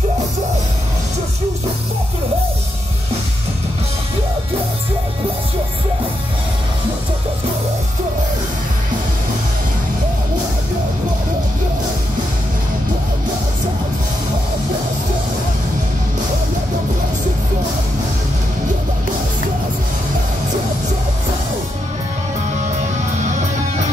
Shout out!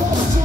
Oh,